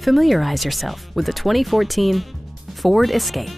Familiarize yourself with the 2014 Ford Escape.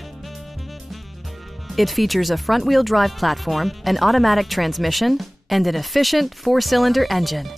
It features a front-wheel drive platform, an automatic transmission, and an efficient four-cylinder engine.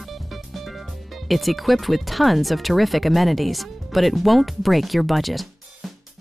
It's equipped with tons of terrific amenities, but it won't break your budget.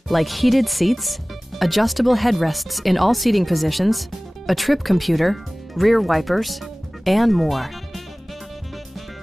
Like heated seats, adjustable headrests in all seating positions, a trip computer, rear wipers, and more.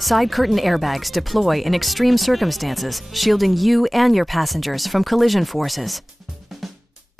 Side curtain airbags deploy in extreme circumstances, shielding you and your passengers from collision forces.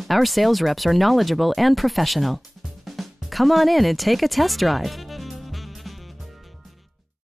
Our sales reps are knowledgeable and professional. Come on in and take a test drive.